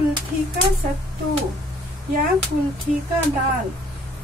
कुल्थी का सत्तू, या कुल्थी का दाल।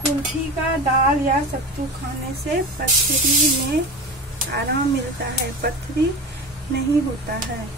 कुल्थी का दाल या सत्तू खाने से पथरी में आराम मिलता है, पथरी नहीं होता है।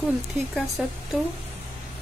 कुल्थी का सत्तू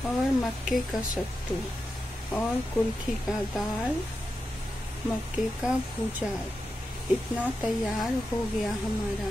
और मक्के का सत्तू और कुल्थी का दाल, मक्के का भूजा इतना तैयार हो गया हमारा।